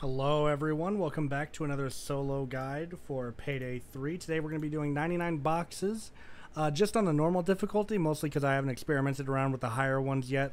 Hello everyone, welcome back to another solo guide for Payday 3. Today we're going to be doing 99 boxes, uh, just on the normal difficulty, mostly because I haven't experimented around with the higher ones yet.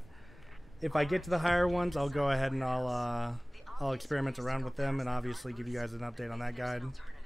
If I get to the higher ones, I'll go ahead and I'll, uh, I'll experiment around with them and obviously give you guys an update on that guide.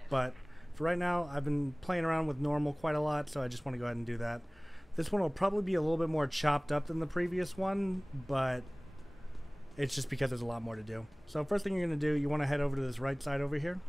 But for right now, I've been playing around with normal quite a lot, so I just want to go ahead and do that. This one will probably be a little bit more chopped up than the previous one, but it's just because there's a lot more to do. So first thing you're going to do, you want to head over to this right side over here.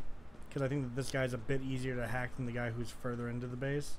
Because I think that this guy's a bit easier to hack than the guy who's further into the base.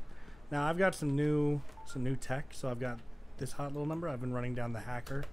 Now I've got some new some new tech. So I've got this hot little number. I've been running down the hacker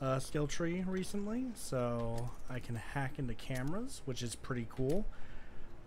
uh, skill tree recently. So I can hack into cameras, which is pretty cool.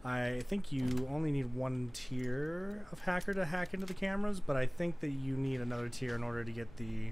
I think you only need one tier of hacker to hack into the cameras, but I think that you need another tier in order to get the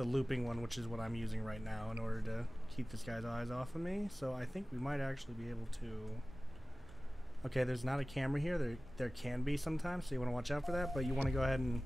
the looping one, which is what I'm using right now in order to keep this guy's eyes off of me. So I think we might actually be able to... Okay, there's not a camera here. There, there can be sometimes, so you want to watch out for that. But you want to go ahead and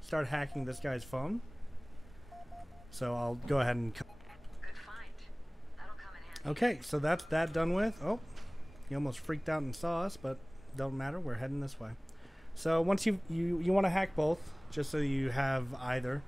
start hacking this guy's phone. So I'll go ahead and... Come. Okay, so that's that done with. Oh, he almost freaked out and saw us, but don't matter. We're heading this way. So once you you you want to hack both, just so you have either.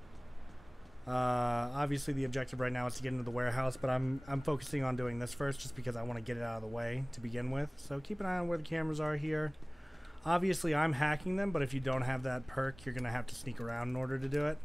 Uh, obviously, the objective right now is to get into the warehouse, but I'm I'm focusing on doing this first, just because I want to get it out of the way to begin with. So keep an eye on where the cameras are here. Obviously, I'm hacking them, but if you don't have that perk, you're gonna have to sneak around in order to do it,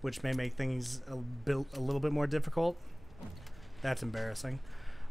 which may make things a bit a little bit more difficult. That's embarrassing.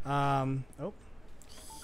Um, oh,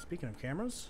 speaking of cameras.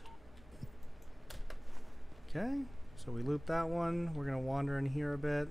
Okay, so we loop that one. We're gonna wander in here a bit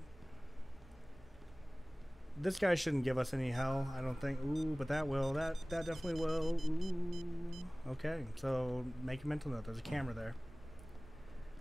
this guy shouldn't give us any hell, I don't think. Ooh, but that will. That that definitely will. Ooh. Okay, so make a mental note. There's a camera there.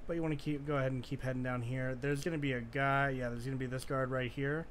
But you want to keep go ahead and keep heading down here. There's going to be a guy. Yeah, there's going to be this guard right here.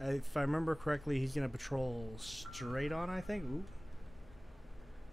If I remember correctly, he's going to patrol straight on, I think. Ooh.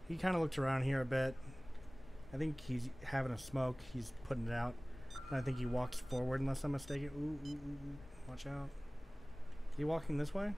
He kind of looked around here a bit. I think he's having a smoke. He's putting it out. And I think he walks forward unless I'm mistaken. Ooh, Ooh, ooh, ooh. Watch out. He walking this way?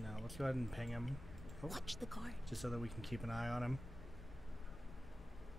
No, let's go ahead and ping him. Oh, Watch the car. Just so that we can keep an eye on him.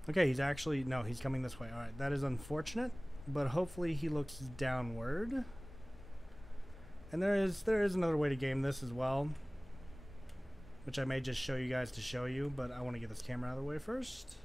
Okay, he's actually... No, he's coming this way. Alright, that is unfortunate. But hopefully he looks downward. And there is there is another way to game this as well. Which I may just show you guys to show you. But I want to get this camera out of the way first.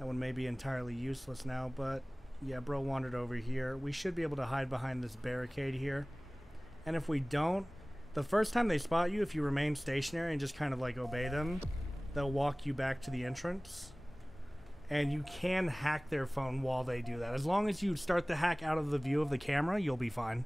That one may be entirely useless now, but yeah, bro wandered over here. We should be able to hide behind this barricade here. And if we don't, the first time they spot you, if you remain stationary and just kind of like obey them, they'll walk you back to the entrance. And you can hack their phone while they do that. As long as you start the hack out of the view of the camera, you'll be fine.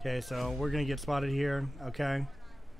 Okay, so we're gonna get spotted here. Okay.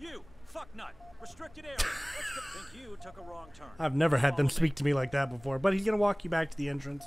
You, fucknut. Restricted area. think you took a wrong turn. I've never had them speak to me like that before, but he's going to walk you back to the entrance.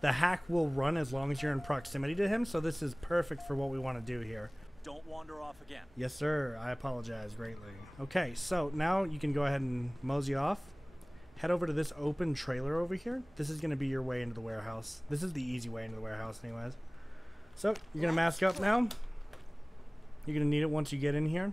The hack will run as long as you're in proximity to him, so this is perfect for what we want to do here. Don't wander off again. Yes, sir. I apologize greatly. Okay, so now you can go ahead and mosey off. Head over to this open trailer over here. This is going to be your way into the warehouse. This is the easy way into the warehouse anyways. So, you're going to mask up now. You're going to need it once you get in here.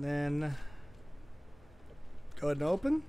Then go ahead and open.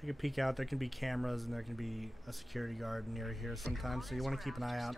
Take a peek out. There can be cameras and there can be a security guard near here sometimes, so you want to keep an eye out.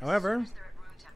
However,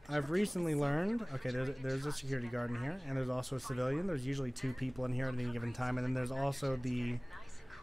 I've recently learned, okay, there's a, there's a security guard in here, and there's also a civilian. There's usually two people in here at any given time, and then there's also the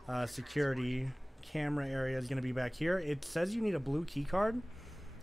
uh, security camera area is going to be back here. It says you need a blue key card.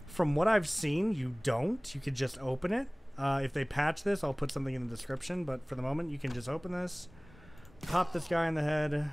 From what I've seen, you don't. You could just open it. Uh, if they patch this, I'll put something in the description, but for the moment, you can just open this, pop this guy in the head,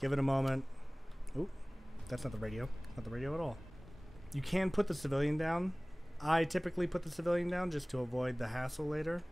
give it a moment. Oop, that's not the radio. Not the radio at all. You can put the civilian down. I typically put the civilian down just to avoid the hassle later.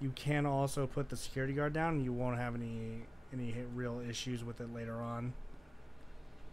You can also put the security guard down, and you won't have any any real issues with it later on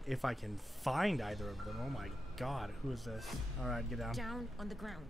if I can find either of them. Oh my god, who is this? Alright, get down. Down on the ground.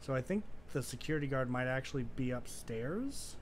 So I think the security guard might actually be upstairs.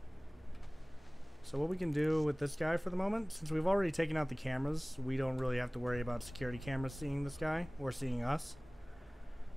So what we can do with this guy for the moment, since we've already taken out the cameras, we don't really have to worry about security cameras seeing this guy or seeing us.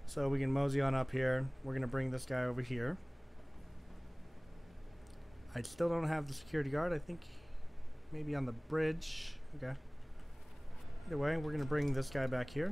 So we can mosey on up here. We're going to bring this guy over here. I still don't have the security guard. I think maybe on the bridge. Okay. Either way, we're going to bring this guy back here.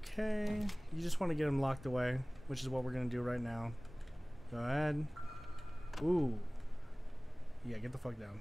Okay. You just want to get him locked away, which is what we're going to do right now. Go ahead. Ooh. Yeah, get the fuck down.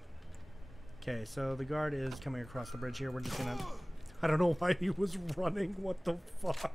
Okay, so the guard is coming across the bridge here. We're just gonna... I don't know why he was running. What the fuck?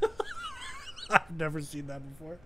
I've never seen that before.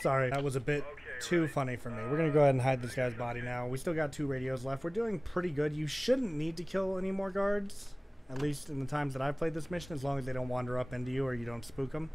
Sorry, that was a bit too funny for me. We're gonna go ahead and hide this guy's body now. We still got two radios left. We're doing pretty good. You shouldn't need to kill any more guards. At least in the times that I've played this mission, as long as they don't wander up into you or you don't spook them.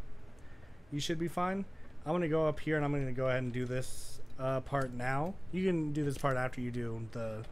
You should be fine. I'm gonna go up here and I'm gonna go ahead and do this uh, part now. You can do this part after you do the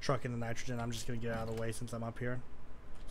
truck and the nitrogen. I'm just gonna get out of the way since I'm up here.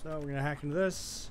So we're gonna hack into this.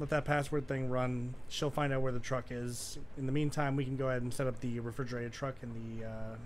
Let that password thing run. She'll find out where the truck is. In the meantime, we can go ahead and set up the refrigerated truck and the uh,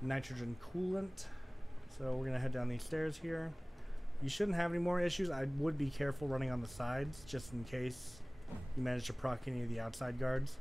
nitrogen coolant. So we're gonna head down these stairs here. You shouldn't have any more issues. I would be careful running on the sides just in case you manage to proc any of the outside guards.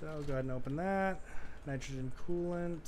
So go ahead and open that. Nitrogen coolant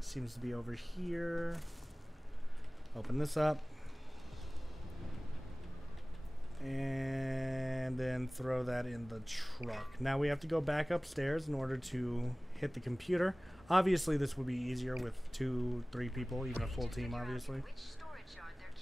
seems to be over here. Open this up. And then throw that in the truck. Now we have to go back upstairs in order to hit the computer. Obviously, this would be easier with two, three people, even a full team, obviously.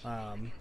Um,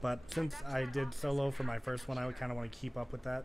but since I did solo for my first one, I would kind of want to keep up with that.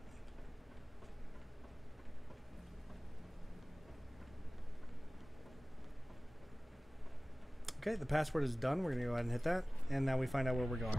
Okay, the password is done. We're going to go ahead and hit that. And now we find out where we're going.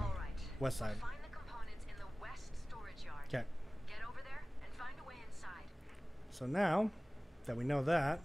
West side. Find the components in the west storage yard. Okay. Get over there and find a way inside. So now that we know that,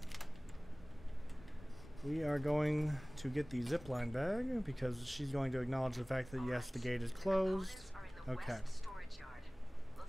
we are going to get the zipline bag because she's going to acknowledge the fact that yes, the gate is closed. Okay.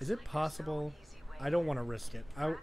Is it possible? I don't want to risk it. I,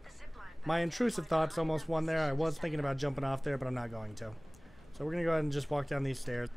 my intrusive thoughts almost won there. I was thinking about jumping off there, but I'm not going to. So we're going to go ahead and just walk down these stairs.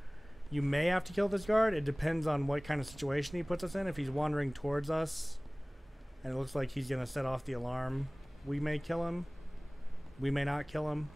You may have to kill this guard. It depends on what kind of situation he puts us in. If he's wandering towards us and it looks like he's going to set off the alarm, we may kill him. We may not kill him.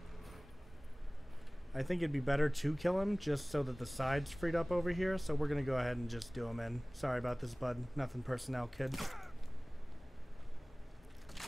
I think it'd be better to kill him just so that the side's freed up over here. So we're going to go ahead and just do him in. Sorry about this, bud. Nothing personnel, kid.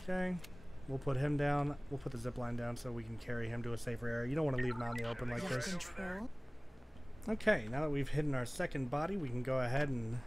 Okay. We'll put him down. We'll put the zip line down so we can carry him to a safer area. You don't want to leave him out in the open like this. Okay, now that we've hidden our second body, we can go ahead and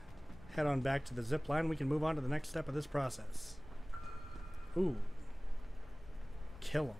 head on back to the zip line. We can move on to the next step of this process. Ooh. Kill him.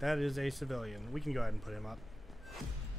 That is a civilian. We can go ahead and put him up.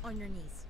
On your knees.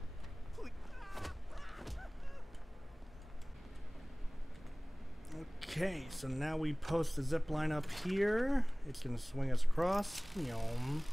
Okay, so now we post the zip line up here. It's going to swing us across. Yum.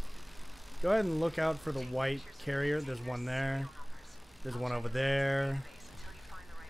Go ahead and look out for the white carrier. There's one there. There's one over there.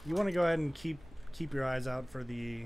You want to go ahead and keep keep your eyes out for the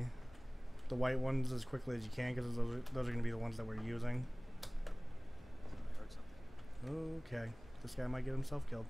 the white ones as quickly as you can because those are, those are going to be the ones that we're using. I heard something. Okay, this guy might get himself killed.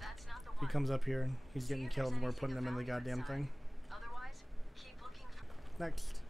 That's not the He comes up here. He's See getting killed and we're putting him in the goddamn inside. thing. Otherwise, keep looking for Next.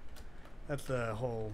That's the whole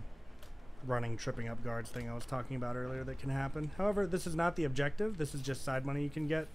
running, tripping up guards thing I was talking about earlier that can happen. However, this is not the objective. This is just side money you can get.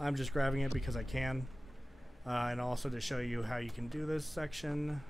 I'm just grabbing it because I can. Uh, and also to show you how you can do this section.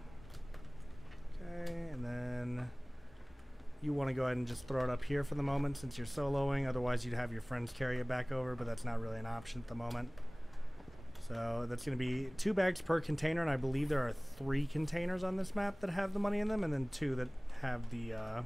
Okay, and then you want to go ahead and just throw it up here for the moment since you're soloing. Otherwise, you'd have your friends carry it back over, but that's not really an option at the moment. So that's going to be two bags per container, and I believe there are three containers on this map that have the money in them, and then two that have the uh,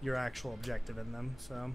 your actual objective in them. So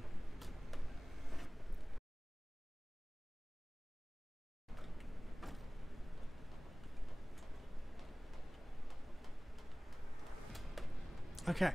okay.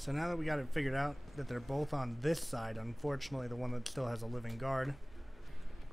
So now that we got it figured out that they're both on this side, unfortunately, the one that still has a living guard,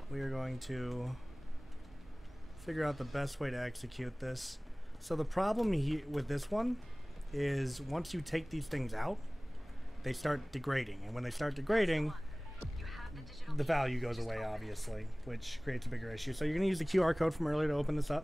we are going to figure out the best way to execute this. So the problem he- with this one is once you take these things out, they start degrading, and when they start degrading, the the value goes away, obviously, which creates a bigger issue. So you're going to use the QR code from earlier to open this up.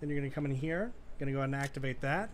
Then you're going to come in here, going to go ahead and activate that.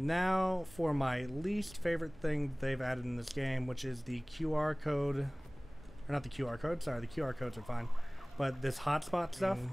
Now for my least favorite thing they've added in this game, which is the QR code, or not the QR code, sorry, the QR codes are fine, but this hotspot stuff mm.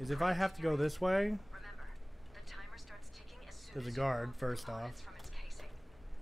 is if I have to go this way, the timer starts ticking as soon There's a as you guard, first off. From its casing.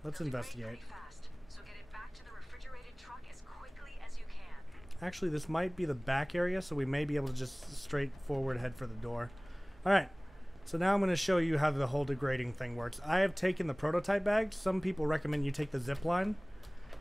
let's investigate. pretty fast, so get it back to the refrigerated truck as quickly as you can. Actually, this might be the back area, so we may be able to just straightforward head for the door. All right. So now I'm going to show you how the whole degrading thing works. I have taken the prototype bag. Some people recommend you take the zip line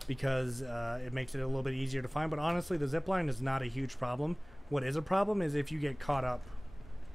because uh, it makes it a little bit easier to find. But honestly, the zip line is not a huge problem. What is a problem is if you get caught up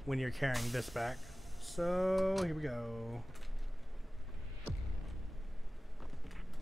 when you're carrying this back. So here we go.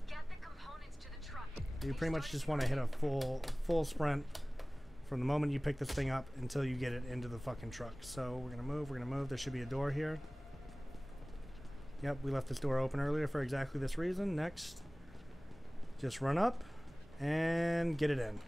Get the components to the truck. You pretty much just want to hit a full full sprint from the moment you pick this thing up until you get it into the fucking truck. So we're gonna move, we're gonna move. There should be a door here. Yep, we left this door open earlier for exactly this reason. Next, just run up and get it in.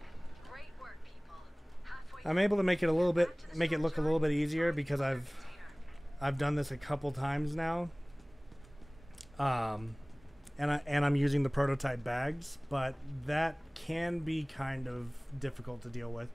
Great work, people. I'm able to make it a little bit, to make it look a little bit easier because I've. I've done this a couple times now. Um, and I and I'm using the prototype bags, but that can be kind of difficult to deal with,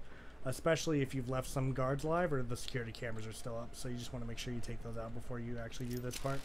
especially if you've left some guards live or the security cameras are still up. So you just want to make sure you take those out before you actually do this part.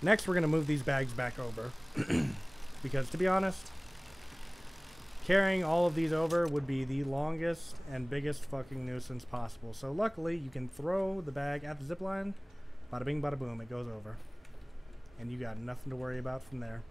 Next, we're gonna move these bags back over because, to be honest, carrying all of these over would be the longest and biggest fucking nuisance possible. So luckily, you can throw the bag at the zip line. Bada bing, bada boom, it goes over. And you got nothing to worry about from there.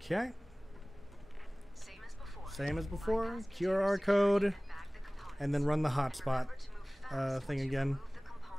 Okay. Same as before. QR code, and then run the hotspot uh, thing again.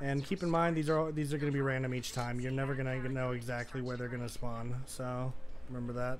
And keep in mind, these are all, these are going to be random each time. You're never going to know exactly where they're going to spawn. So remember that.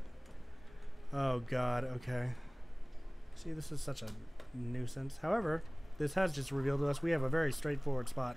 Oh God. Okay. See, this is such a nuisance. However, this has just revealed to us we have a very straightforward spot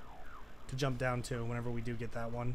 to jump down to whenever we do get that one,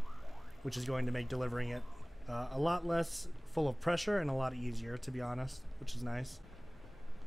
which is going to make delivering it uh, a lot less full of pressure and a lot easier, to be honest, which is nice.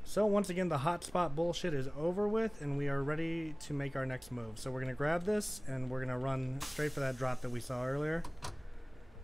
So once again, the hotspot bullshit is over with, and we are ready to make our next move. So we're gonna grab this, and we're gonna run straight for that drop that we saw earlier,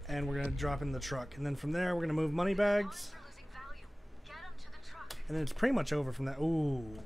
and we're gonna drop in the truck. And then from there, we're gonna move money bags, Components are losing value. Get 'em to the truck. and then it's pretty much over from that. Ooh,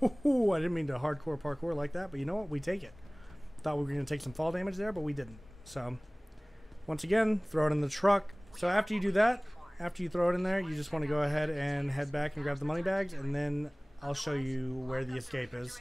Ooh, I didn't mean to hardcore parkour like that, but you know what? We take it. Thought we were gonna take some fall damage there, but we didn't. So once again, throw it in the truck. So after you do that, after you throw it in there, you just want to go ahead and head back and grab the money bags, and then I'll show you where the escape is.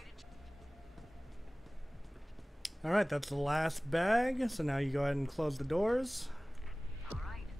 Alright, that's the last bag. So now you go ahead and close the doors.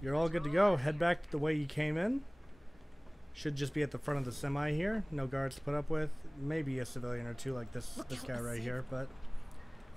You're all good to go. Head back the way you came in. Should just be at the front of the semi here. No guards to put up with. Maybe a civilian or two like this this guy right here, but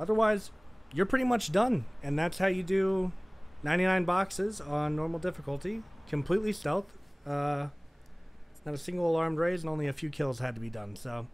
otherwise, you're pretty much done. And that's how you do 99 boxes on normal difficulty, completely stealth. Uh, not a single alarmed raise, and only a few kills had to be done. So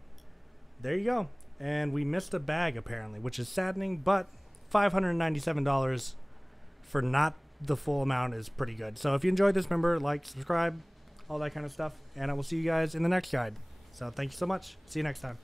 there you go. And we missed a bag apparently, which is saddening, but $597 for not the full amount is pretty good. So if you enjoyed this, remember like, subscribe, all that kind of stuff, and I will see you guys in the next guide. So thank you so much. See you next time.